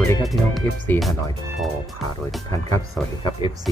วัสดีครับพี่น้อง FC ฮานอยพอพารวยทุกท่านครับ สวัสดีครับ FC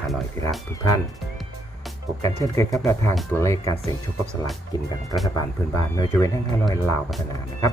ฮานอยที่รักทุกท่านพบกันเช่นเคยครับแนวทางตัวเลขการเสี่ยงโชคกับสลากกินแบ่งรัฐบาลเพื่อนบ้านโดยจะเป็นทั้งฮานอยลาวพัฒนานะครับ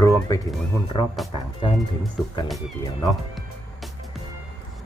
รวมไปถึงหุ้นรอบต่างๆจันถึงสุกกันเลยทีเดียวเนาะ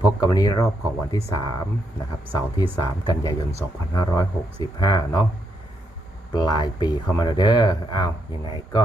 พบกับวันนี้รอบของวันที่3นะครับเสาร์ที่ 3 กันยายน 2565 เนาะปลายปีเข้ามาแล้วเด้ออ้าวยังไงก็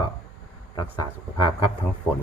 รักษาสุขภาพครับทั้งฝน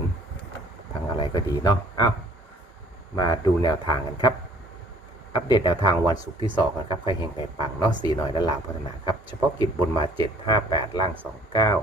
ทางอะไรก็ดีเนาะอ้าวมาดูแนวทางกันครับ อัปเดตแนวทางวันศุกร์ที่2กันครับใครเฮงใครปังเนาะสีหน่อยและลาวพัฒนาครับ เฉพาะกิจบนมา 758 ล่าง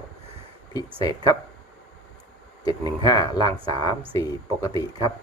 29 พิเศษครับ 715 ล่าง 3 4 ปกติครับ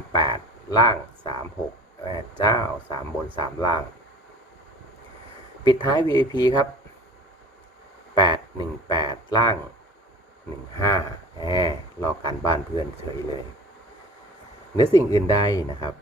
138 ล่าง 36แม่เจ้า 3 บน 3 ล่าง ปิดท้าย VIP ครับ 818 ล่าง หนึ่งห้าแหมรอการบ้านเพื่อนเฉยเลยเนื้อสิ่งอื่นใดนะครับ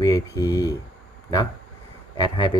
VIP นะ แอดให้ไป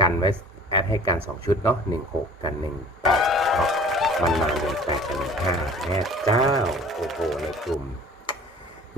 กันไว้ แอดให้กัน2ชุดเนาะ16 กัน 1 8เนาะมันมา1 8กัน1 5แม่เจ้า โอ้โห ในกลุ่ม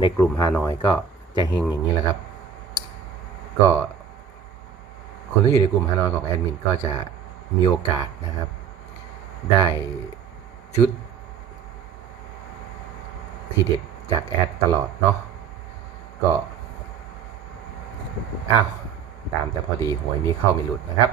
ในกลุ่มฮานอยก็จะเฮงอย่างนี้แหละครับ ก็ คนที่อยู่ในกลุ่มฮานอยของแอดมินก็จะมีโอกาสนะครับ ได้ชุด ทีเด็ดจากแอดตลอดเนาะก็อ้าวตามแต่พอดีหวยมีเข้ามีหลุดนะครับ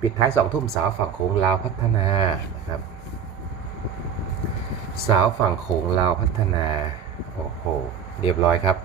ปิดท้ายสองทุ่มสาวฝั่งโขงลาวพัฒนานะครับ สาวฝั่งโขงลาวพัฒนา โอ้โห เรียบร้อยครับ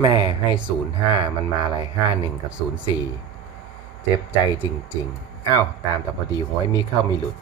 แม่ให้ 05 มันมาอะไร 51 กับ 04 เจ็บใจจริง ๆ อ้าว ตามแต่พอดีหวยมีเข้ามีหลุด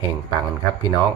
เฮงปังครับพี่น้อง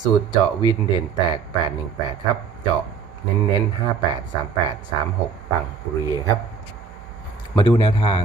สูตรเจาะวินเด่นแตก 818 ครับ เจาะเน้นเน้นๆ 58 38 36 ปังปุริเยครับ มาดูแนวทาง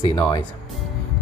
สีนอย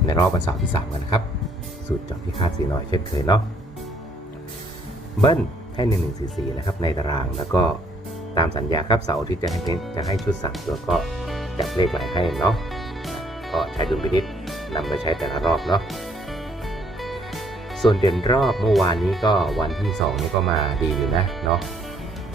ในรอบวันเสาร์ที่ 3 กันครับ สูตรเจาะพิฆาตสีนอยเช่นเคยเนาะ เบิ้ลให้ 1144 นะครับ ในตารางแล้วก็ตามสัญญาครับเสาร์ที่จะให้จะให้ชุดสั่งตัวก็จับเลขหลายให้เนาะ ก็ใช้ดุลพินิษนำไปใช้แต่ละรอบเนาะ ส่วนเด่นรอบเมื่อวานนี้ก็วันที่2นี่ก็มาดีอยู่นะเนาะ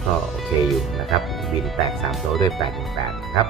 ก็โอเคอยู่นะครับบินแตก3ตัวด้วย8 1 8นะครับ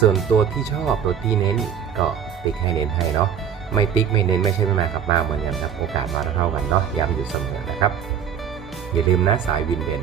ส่วนตัวที่ชอบตัวที่เน้นก็ติ๊กให้เน้นให้เนาะไม่ติ๊กไม่เน้นไม่ใช่ไม่มาครับมาเหมือนกันครับโอกาสมาเท่ากันเนาะย้ำอยู่เสมอนะครับ อย่าลืมนะสายวินเด่น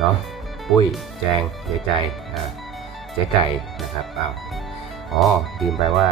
เนาะปุ้ยแจงเยายใจอ่าเจ๊ไก่นะครับอ้าวอ๋อลืมไปว่า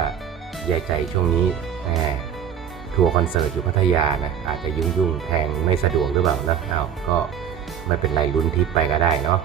ยายใจช่วงนี้แหม ทัวร์คอนเสิร์ตอยู่พัทยานะอาจจะยุ่งยุ่งๆแพงไม่สะดวกหรือเปล่านะอ้าวก็ไม่เป็นไรลุ้นทิปไปก็ได้เนาะ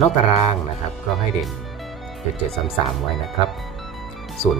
นอกตารางนะครับก็ให้เด่น7733 ไว้นะครับ ส่วน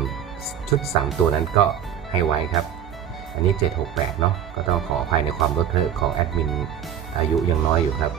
ชุด 3 ตัวนั้นก็ให้ไว้ครับ อันนี้ 768 เนาะก็ต้องขออภัยในความลดเทอะของแอดมินอายุยังน้อยอยู่ครับ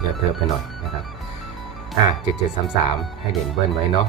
เลอะเทอะไปหน่อยนะครับอะ7733 ให้เด่นเบิ้ลไว้เนาะ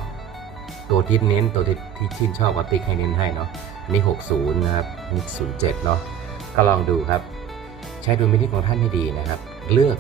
ตัวที่เน้นตัวที่ที่ชื่นชอบก็ติ๊กให้เน้นให้เนาะอันนี้ 60 นะครับนี่07 เนาะก็ลองดูครับ ใช้ดุลพินิจของท่านให้ดีนะครับ เลือก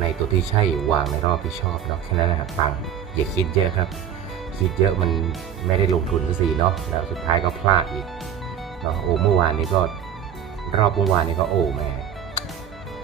ในตัวที่ใช่วางในรอบที่ชอบเนาะแค่นั้นนะครับปังอย่าคิดเยอะครับ คิดเยอะมันไม่ได้ลงทุนสิเนาะแล้วสุดท้ายก็พลาดอีกเนาะโอ้เมื่อวานนี้ก็รอบเมื่อวานนี้ก็โอ้แม่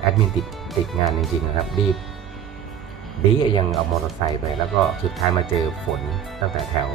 แอดมินติดติดงานจริงๆนะครับรีบ ดียังเอามอเตอร์ไซค์ไป แล้วก็สุดท้ายมาเจอฝนตั้งแต่แถว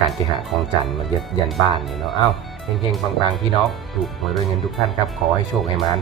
การเคหะคลองจันทร์มันยันยันบ้านเลยเนาะเอ้าเฮงๆปังๆ พี่น้องถูกหวยรวยเงินทุกท่านครับ ขอให้โชคให้มัน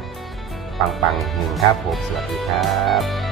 ปังๆหนึ่งครับผมสวัสดีครับ